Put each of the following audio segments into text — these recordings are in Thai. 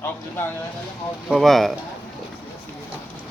เอาขึ้นบ้างใช่ไหมเพราะว่า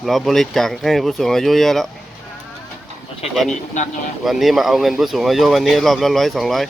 เราบริจาคให้ผู้สูงอายุเยอะแล้วเอาเช็ดอย่างนี้ทุกนัดใช่ไหมวันนี้มาเอาเงินผู้สูงอายุวันนี้รอบละร้อยสองร้อย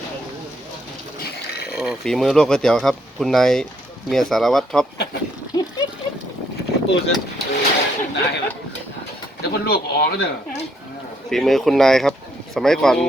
โอ้ฝีมือลวกก๋วยเตี๋ยวครับ คุณนายเมียสารวัตรท็อปตู้จะเออได้ครับแล้วมันลวกออกแล้วเนี่ยฝีมือคุณนายครับ สมัยก่อนโ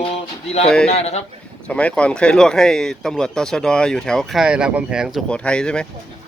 ดีลาคุณได้นะครับสมัยก่อนเคยลวกให้ตำรวจตชดอยู่แถวค่ายรามคำแหงสุโขทัยใช่ไหม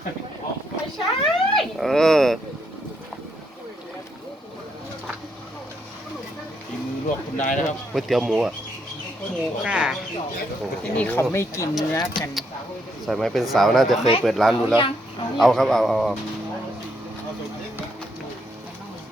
ไม่ใช่ เออฝีมือลวกคุณนายนะครับก๋วยเตี๋ยวหมูอะหมูค่ะที่นี่เขาไม่กินเนื้อกันใส่ไหมเป็นสาวน่าจะเคยเปิดร้านดูแล้ว เอาครับเอาเอาเอา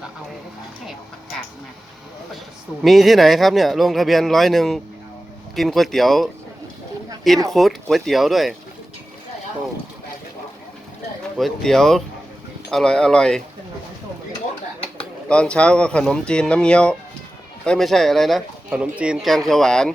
ก็เอาแค่ผักกาดมาสูตรมีที่ไหนครับเนี่ยลงทะเบียนร้อยหนึ่งกินก๋วยเตี๋ยว อินคูดก๋วยเตี๋ยวด้วยโอ้ก๋วยเตี๋ยว อร่อยอร่อย ตอนเช้าก็ขนมจีนน้ำเงี้ยวเอ้ยไม่ใช่อะไรนะ ขนมจีนแกงเขียวหวาน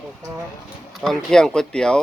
ตอนเที่ยงก๋วยเตี๋ยว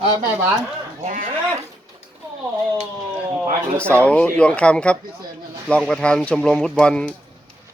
เออแม่หวานวันเสาร์ยวงคำครับ รองประธานชมรมฟุตบอล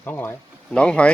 น้องหอยหน้องหอย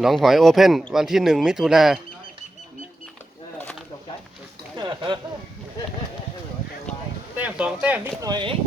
หน้องหอยโอเพ่นวันที่หนึ่งมิถุนา แต้มสองแต้มนิดหน่อยเอง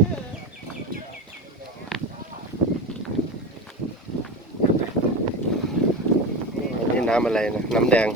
อันนี้น้ำอะไรนะ น้ำแดง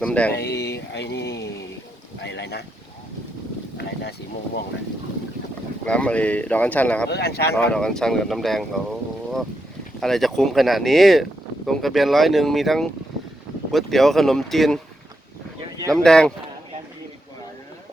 น้ำแดง ไอ้ไอ้นี่ไอ้อะไรนะ อะไรนะสีม่วงม่วงๆนะ น้ำไอ้ดอกอัญชันเหรอครับเอออัญชันอ๋อดอกอัญชันกับน้ำแดงโอ้โหอะไรจะคุ้มขนาดนี้ลงทะเบียนร้อยหนึ่งมีทั้งก๋วยเตี๋ยวขนมจีน น้ำแดง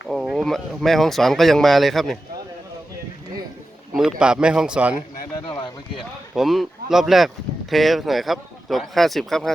โอ้แม่แม่ห้องสอนก็ยังมาเลยครับนี่มือปราบแม่ห้องสอนไหนได้เท่าไหร่เมื่อกี้ผมรอบแรกเทหน่อยครับ จบ 50 ครับโอ้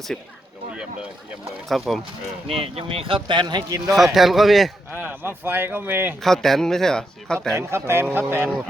เยี่ยมเลยเยี่ยมเลย50ครับผมนี่ยังมีข้าวแตนให้กินด้วยข้าวแตนก็มีอ่ามะไฟก็มีข้าวแตนไม่ใช่เหรอข้าวแตนข้าวแตนข้าวแตนโอ้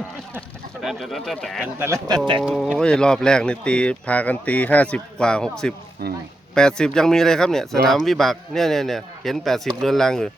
แต่แต่แต่แต่แต่แต่ละแต่แต่โอ้ยรอบแรกนี่ตีพากันตี 50 กว่า 60 80ยังมีเลยครับเนี่ยสนามวิบากเนี่ยเนี่ยเนี่ยเห็น80เรือนรางอยู่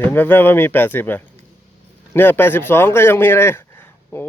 เห็นแวบๆว่ามี80อะเนี่ย82ก็ยังมีเลย โอ้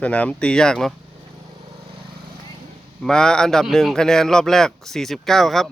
สนามตียากเนาะมาอันดับหนึ่งคะแนนรอบแรก49ครับ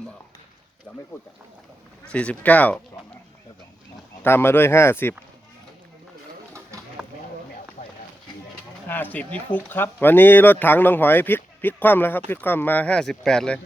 49ตามมาด้วย50 ห้าสิบนี่ฟุกครับวันนี้รถถังหน้องหอยพลิกพลิกคว่ำแล้วครับพลิกคว่ำมา58เลย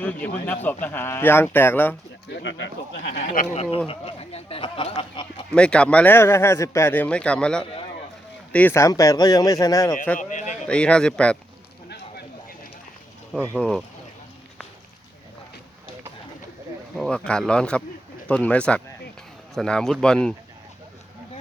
มึงอย่าเพิ่งนับศพทหารยางแตกแล้วนับศพทหารโอ้โหไม่กลับมาแล้วถ้า58เนี่ยไม่กลับมาแล้ว ตี38ก็ยังไม่ชนะหรอกสักตี58โอ้โหโอ้อากาศร้อนครับ ต้นไม้สัก สนามฟุตบอล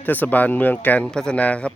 เทศบาลเมืองแกนพัฒนาครับ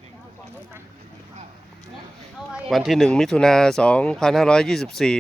วันที่1มิถุนา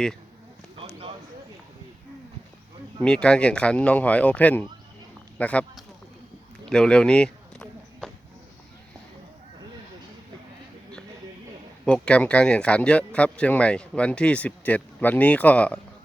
2524มีการแข่งขันน้องหอยโอเพ่นนะครับ เร็ว ๆ นี้ โปรแกรมการแข่งขันเยอะครับ เชียงใหม่ วันที่ 17 วันนี้ก็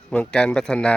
เมืองการพัฒนา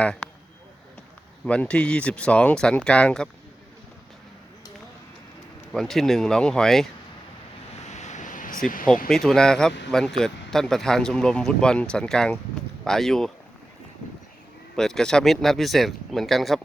วันที่ 22 สันกลางครับ วันที่1หนองหอย 16 มิถุนาครับ วันเกิดท่านประธานชมรมฟุตบอลสันกลางป๋ายูเปิดกระชับมิตรนัดพิเศษเหมือนกันครับ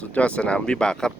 สุดยอดสนามวิบากครับ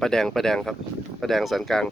ประแดงประแดงครับประแดงสันกลาง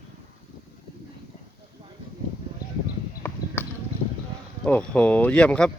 อ้โห เยี่ยมครับ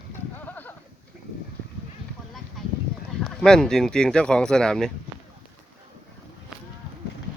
แม่นจริงๆ เจ้าของสนามนี้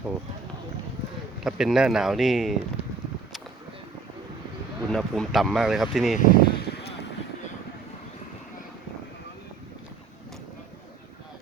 โอ้ถ้าเป็นหน้าหนาวนี่ อุณหภูมิต่ำมากเลยครับที่นี่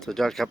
สุดยอดครับ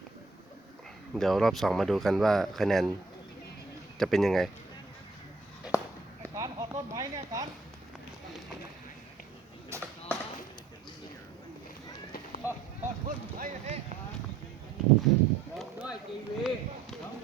เดี๋ยวรอบสองมาดูกันว่าคะแนนจะเป็นยังไงนร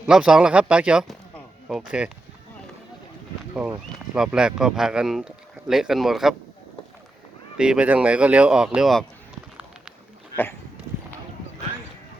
รอบสองแล้วครับป้าเขียว โอเคโอ้รอบแรกก็พากันเละกันหมดครับ ตีไปทางไหนก็เลี้ยวออกเลี้ยวออก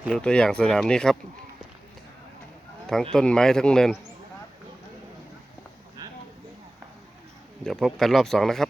ดูตัวอย่างสนามนี้ครับ ทั้งต้นไม้ทั้งเนิน เดี๋ยวพบกันรอบสองนะครับ